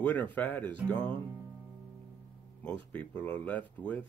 the winter fat is gone, most people are left with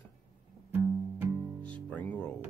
spring rolls.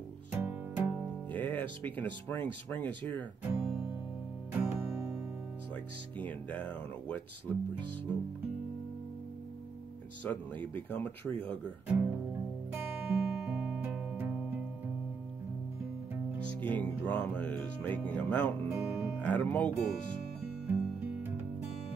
Yeah, speaking of spring, spring is here. It's like skiing down a wet, slippery slope. And suddenly you become a tree hugger. Skiing drama is making a mountain out of moguls.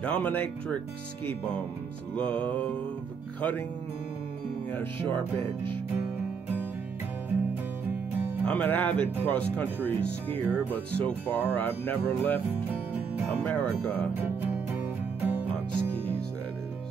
Dominatrix ski bums love cutting a sharp edge. I'm an avid cross country skier, but so far I've never left America. On skis, that is.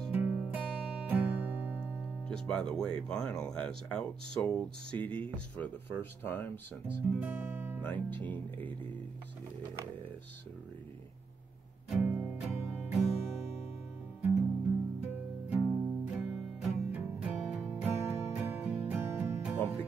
Just by the way, vinyl has outsold CDs for the first time since 1980s.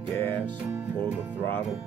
Gas, pull the throttle.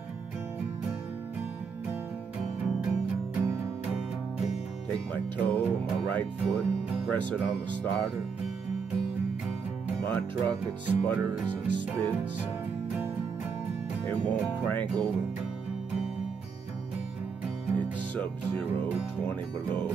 Take my toe, my right foot, press it on the starter. My truck, it sputters and spits. It won't crank over. It's sub zero, 20 below.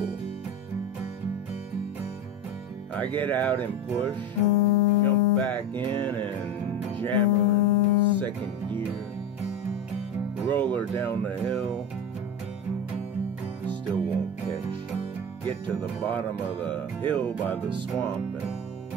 I get out and push, jump back in and jam her in second gear. Roll her down the hill, still won't catch. Get to the bottom of the hill by the swamp and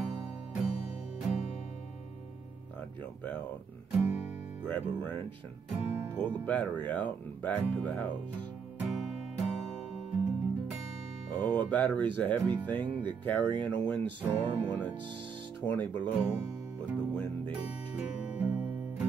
I jump out and grab a wrench and pull the battery out and back to the house. Oh, a battery's a heavy thing to carry in a windstorm when it's 20 below, but the wind ain't too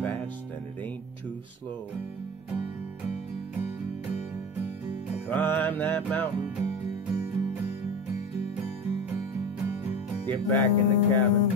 fast and it ain't too slow. Climb that mountain, get back in the cabin,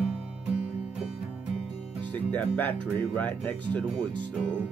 stick that battery right next to the wood stove,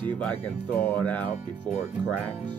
see if I can thaw it out before it cracks.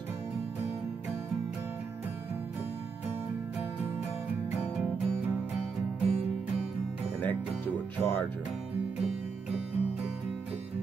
connect it to a charger.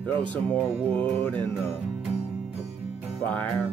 Throw some more wood in the fire.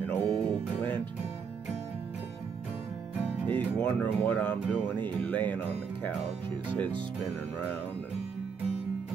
And old Clint, he's wondering what I'm doing. He's laying on the couch, his head spinning round. And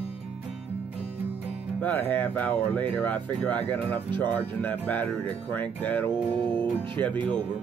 about a half hour later, I figure I got enough charge in that battery to crank that old Chevy over.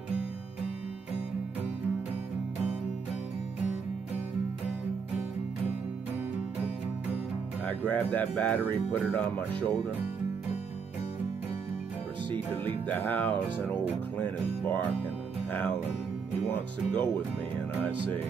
I grab that battery, put it on my shoulder, proceed to leave the house, and old Clint is barking and howling. He wants to go with me, and I say,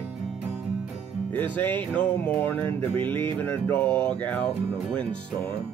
This ain't no morning to be leaving a dog out in the windstorm.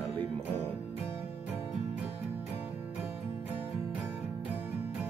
I leave him home.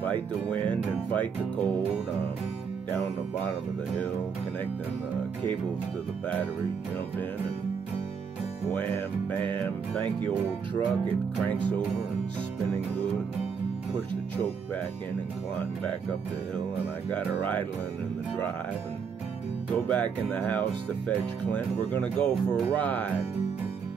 Fight the wind and fight the cold. Um, down the bottom of the hill, connecting the cables to the battery, jump in and wham, bam, thank you old truck, it cranks over and spinning good. Push the choke back in and climb back up the hill, and I got her idling in the drive and go back in the house to fetch Clint. We're gonna go for a ride.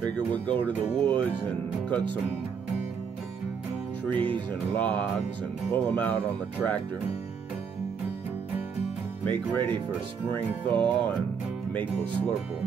Figure we'd go to the woods and cut some trees and logs and pull them out on the tractor. Make ready for spring thaw and maple slurple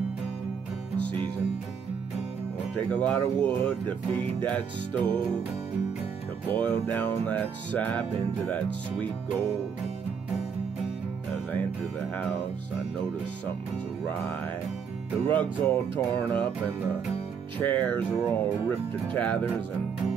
season. Won't take a lot of wood to feed that stove, to boil down that sap into that sweet gold. As I enter the house, I notice something's awry. The rug's all torn up and the chairs are all ripped to tatters and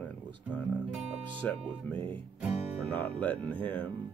guess was kind of upset with me for not letting him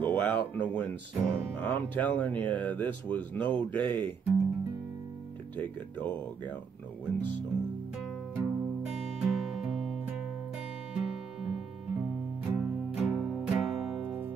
go out in a windstorm. I'm telling you, this was no day to take a dog out in a windstorm.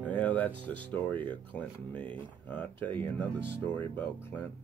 Well, that's the story of Clint and me. I'll tell you another story about Clint.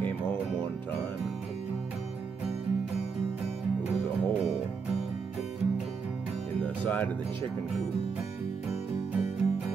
Came home one time it was a hole outside of the chicken coop.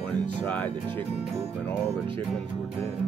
Went inside the chicken coop and all the chickens were dead.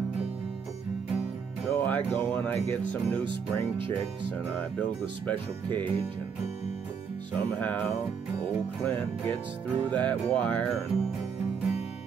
So I go and I get some new spring chicks and I build a special cage and somehow old Clint gets through that wire and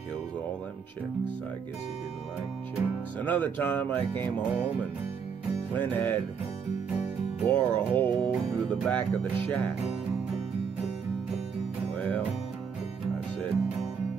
kills all them chicks. I guess he didn't like chicks. Another time I came home and Clint had bore a hole through the back of the shack. Well, I said,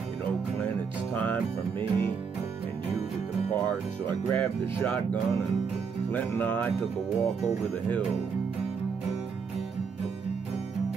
you know, Clint, it's time for me and you to depart. so I grabbed the shotgun and Clint and I took a walk over the hill.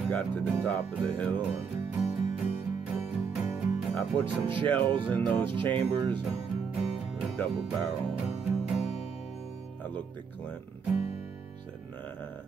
Got to the top of the hill and I put some shells in those chambers and a double barrel. I looked at Clint and said, nah,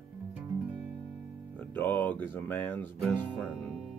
the dog is a man's best friend.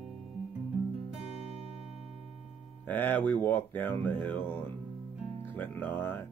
Ah, we walked down the hill and Clint and I,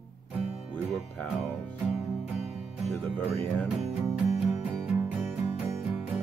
we were pals to the very end.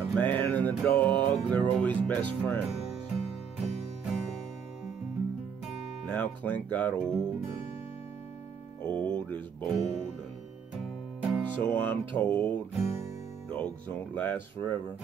A man and a dog, they're always best friends. Now Clint got old, and old is bold, and so I'm told dogs don't last forever.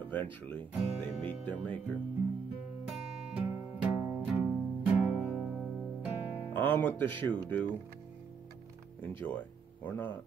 Eventually, they meet their maker. On with the shoe, do. Enjoy. Or not.